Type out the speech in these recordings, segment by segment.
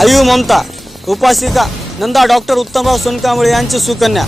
आयु ममता उपासिका नंदा डॉक्टर उत्तमराव सोनकांबळे यांचे सुकन्या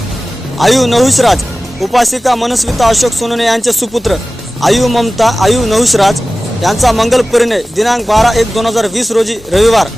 आयु नहुषराज उपासिका मनस्विता अशोक सोनने यांचे सुपुत्र आयु ममता आयु नहुषराज यांचा मंगल परिणय दिनांक बारा एक दोन हजार वीस रोजी रविवार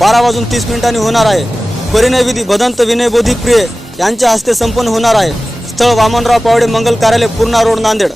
बारा वाजून तीस मिनिटांनी होणार आहे. परिणयविधी भदंत विनयबोधी प्रिय यांच्या हस्ते संपन्न होणार आहे. स्थळ वामनराव पावडे मंगल कार्यालय पूर्णा रोड नांदेड.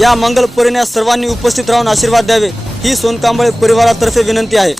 या मंगल परिणयास सर्वांनी उपस्थित राहून आशीर्वाद द्यावे ही सोनकांबळे परिवारातर्फे विनंती आहे.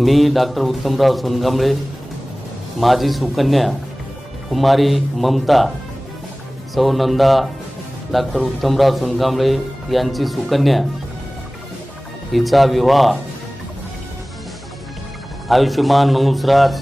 मी डॉक्टर उत्तमराव सोनगांबळे माझी सुकन्या कुमारी ममता सौ नंदा डॉक्टर उत्तमराव सोनगांबळे यांची सुकन्या हिचा विवाह. आयुष्यमान नवसराज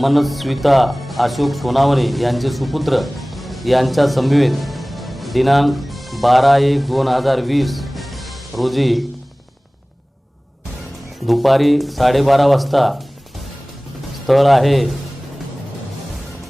मनस्विता अशोक सोनावणे यांचे सुपुत्र यांच्या समवेत दिनांक बारा एक दोन हजार वीस रोजी दुपारी साडेबारा वाजता स्थळ आहे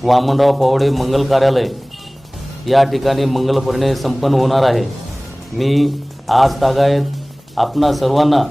वामनराव पावडे मंगल कार्यालय. या ठिकाणी मंगलपर्णे संपन्न होणार आहे. मी आज तागायत आपणा सर्वांना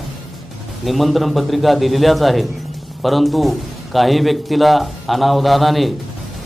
निमंत्रण पत्रिका दिलेल्याच आहेत. परंतु काही व्यक्तीला अनावधानाने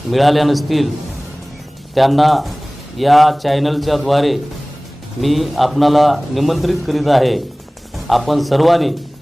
मिळाल्या नसतील. त्यांना या चॅनलच्याद्वारे मी आपणाला निमंत्रित करीत आहे. आपण सर्वांनी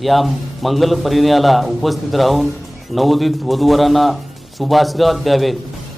या मंगल परिणयाला उपस्थित राहून नवोदित वधूवरांना शुभाशीर्वाद द्यावेत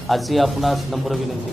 अशी आपणास नम्र विनंती